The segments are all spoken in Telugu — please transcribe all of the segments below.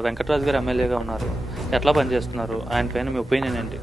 వెంకటరాజు గారు ఎమ్మెల్యేగా ఉన్నారు. ఎట్లా పనిచేస్తున్నారు? ఆయన పైన మీ ఒపీనియన్ ఏంటి?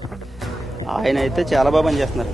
ఆయన అయితే చాలా బాగా పనిచేస్తున్నారు.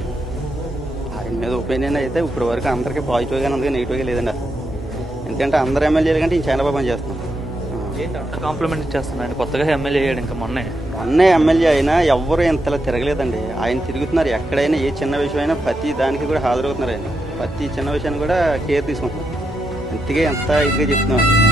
ఆయన మీద ఒపీనియన్ అయితే ఇప్పటి వరకు అందరికీ పాజిటివ్గానే ఉంది నెగిటివ్గా లేదండి ఎందుకంటే అందరు ఎమ్మెల్యేలు కంటే చాలా బాగా పనిచేస్తున్నారు. కాంప్లిమెంట్ ఇచ్చేస్తున్నారు? ఆయన కొత్తగా ఎమ్మెల్యే అయ్యాడు ఇంకా మొన్నే. మొన్నే ఎమ్మెల్యే అయినా ఎవ్వరు ఇంతలా తిరగలేదండి. ఆయన తిరుగుతున్నారు. ఎక్కడైనా ఏ చిన్న విషయం అయినా ప్రతి దానికి కూడా హాజరవుతున్నారు ఆయన. ప్రతి చిన్న విషయాన్ని కూడా కేర్ తీసుకుంటున్నారు. ఇంతగా ఎంత ఇదిగా చెప్తున్నారు?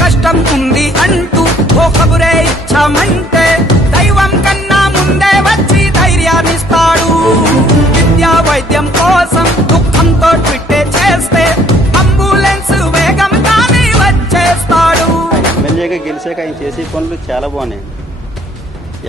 కష్టం ఉంది అంటూ ఓ కబురే ఇచ్చామంటే దైవం కన్నా ముందే వచ్చి ధైర్యాన్నిస్తాడు. విద్యా వైద్యం కోసం దుఃఖంతో ట్విట్టే చేస్తే అంబులెన్స్ వేగం కానీ వచ్చేస్తాడు. ఎమ్మెల్యేగా గెలిచాక ఆయన చేసే పనులు చాలా బాగున్నాయి.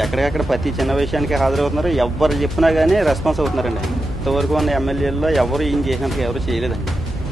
ఎక్కడికక్కడ ప్రతి చిన్న విషయానికి హాజరవుతున్నారు. ఎవరు చెప్పినా కానీ రెస్పాన్స్ అవుతున్నారండి. ఇంతవరకు ఉన్న ఎమ్మెల్యేల్లో ఎవరు ఏం చేసినందుకు ఎవరు చేయలేదండి.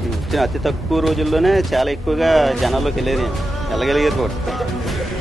వచ్చిన అతి తక్కువ రోజుల్లోనే చాలా ఎక్కువగా జనాల్లోకి వెళ్ళేది. వెళ్ళగలిగేది కూడా.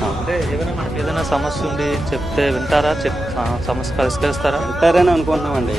అంటే ఏదైనా మనకి ఏదైనా సమస్య ఉండి చెప్తే వింటారా చెప్ సమస్య పరిష్కరిస్తారా వింటారని అనుకుంటున్నామండి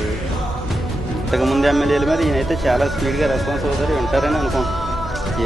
ఇంతకు ముందు ఎమ్మెల్యేల మీద ఈయనైతే చాలా స్పీడ్గా రెస్పాన్స్ అవుతారు వింటారని అనుకుంటున్నాం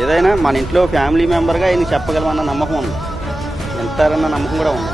ఏదైనా మన ఇంట్లో ఫ్యామిలీ మెంబర్గా ఆయన చెప్పగలమన్న నమ్మకం ఉంది వింటారన్న నమ్మకం కూడా ఉంది.